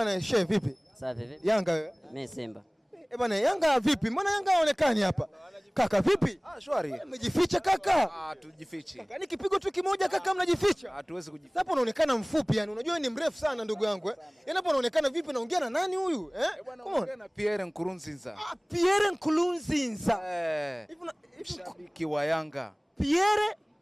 Bwana she vipi? Safi vipi? Yanga wewe? Mimi Simba. Eh bwana Yanga vipi? Mbona Yanga haonekani hapa? Kaka vipi? Ah, shwari. Mmejificha kaka? Ah, tujifichi. Kaka ni kipigo tu kimoja kaka mnajificha. Hatuwezi kujificha. Hapo unaonekana mfupi yani, unajua ni mrefu sana ndugu yangu eh. Yaani hapo unaonekana vipi naongea na nani huyu? Eh? Bwana unaongea na Pierre Nkurunziza. Ah, Pierre Nkurunziza. Eh, Hivi na shabiki wa Yanga. Pierre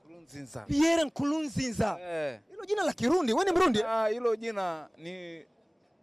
Nkurunziza. Pierre Nkurunziza. Eh. Hilo jina la Kirundi, wewe ni Mrundi? Ah, hilo jina ni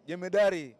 jemedari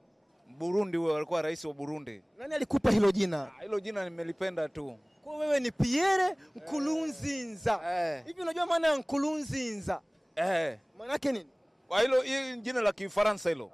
Burundi, huyo alikuwa rais wa Burundi. Nani alikupa hilo jina? Ah, hilo jina nimelipenda tu. Kwa wewe ni Pierre Nkurunziza. Eh. Hivi unajua maana ya Nkurunziza? Eh. Maana yake nini? Kwa hilo jina la Kifaransa hilo.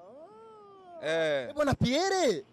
Ah. Eh. Bwana Pierre,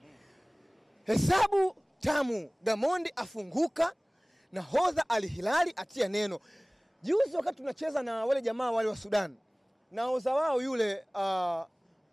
hesabu tamu. Gamondi afunguka, nahodha Al Hilali atia neno. Juzi wakati tunacheza na wale jamaa wale wa Sudan, nahodha wao yule uh,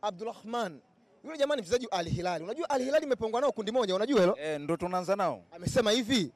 Abdulrahman yule jamani mchezaji wa Al Hilal. Unajua Al Hilal imepangwa nao kundi moja, unajua hilo? Eh, ndio tunaanza nao. Amesema hivi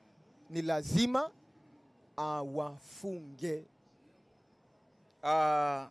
ni lazima awafunge. Ah,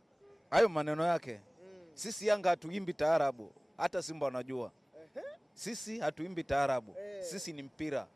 hayo maneno yake. Mm. Sisi Yanga hatuimbi taarabu, hata Simba wanajua. Sisi hatuimbi taarabu, Eh. sisi ni mpira.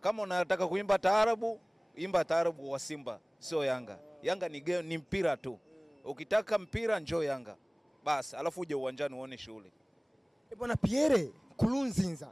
Kama unataka kuimba taarabu, imba taarabu wa Simba, sio Yanga. Yanga ni, ni mpira tu. Ukitaka mpira njoo Yanga basi, alafu uje uwanjani uone shughuli. E bwana Pierre Kulunzinza,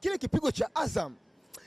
kile kipigo cha Azam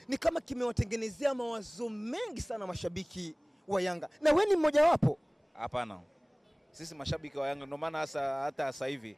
ni kama kimewatengenezea mawazo mengi sana mashabiki wa Yanga, na we ni mmoja wapo. Hapana, sisi mashabiki wa Yanga ndio maana hasa hata sasa hivi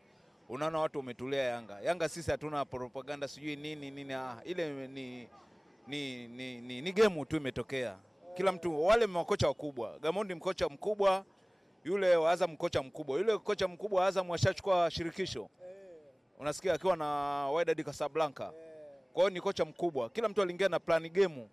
unaona watu wametulia Yanga. Yanga sisi hatuna propaganda sijui nini nini, ah, ile ni ni, ni, ni, ni gemu tu imetokea. Kila mtu wale makocha wakubwa, Gamondi mkocha mkubwa, yule wa Azam kocha mkubwa, yule kocha mkubwa wa Azam ashachukua shirikisho, unasikia akiwa na Wydad Casablanca. Kwa hiyo ni kocha mkubwa, kila mtu aliingia na plani game.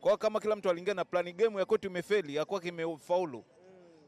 Kwa hiyo kama kila mtu aliingia na plani game ya kwetu imefeli, ya kwake imefaulu.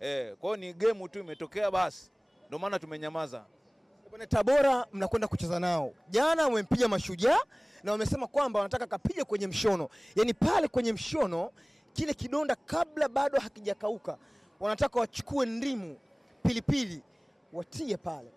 Eh, kwa hiyo ni game tu imetokea basi, ndio maana tumenyamaza. Bwana Tabora mnakwenda kucheza nao, jana wamempiga Mashujaa na wamesema kwamba wanataka kapige kwenye mshono, yaani pale kwenye mshono kile kidonda kabla bado hakijakauka, wanataka wachukue ndimu, pilipili watie pale.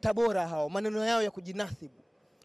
Tabora hao maneno yao ya kujinasibu,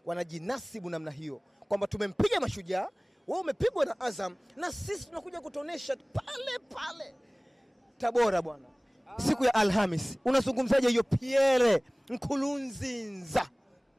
wanajinasibu namna hiyo kwamba tumempiga Mashujaa, wewe umepigwa na Azam na sisi tunakuja kutonesha pale pale Tabora bwana, siku ya Alhamis. Unazungumzaje hiyo Pierre Nkurunziza?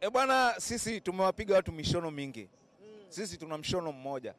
E bwana, sisi tumewapiga watu mishono mingi. Sisi tuna mshono mmoja,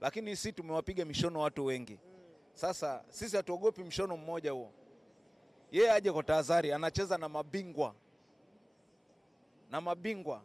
lakini sisi tumewapiga mishono watu wengi. Sasa sisi hatuogopi mshono mmoja huo. Yeye aje kwa tahadhari, anacheza na mabingwa. Na mabingwa.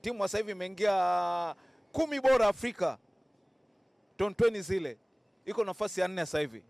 Timu sasa hivi imeingia kumi bora Afrika, tontweni zile, iko nafasi ya nne sasa hivi.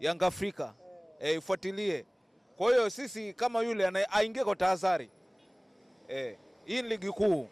Young Africa. E, ifuatilie. Kwa hiyo sisi kama yule aingie kwa tahadhari. Eh, hii ni ligi kuu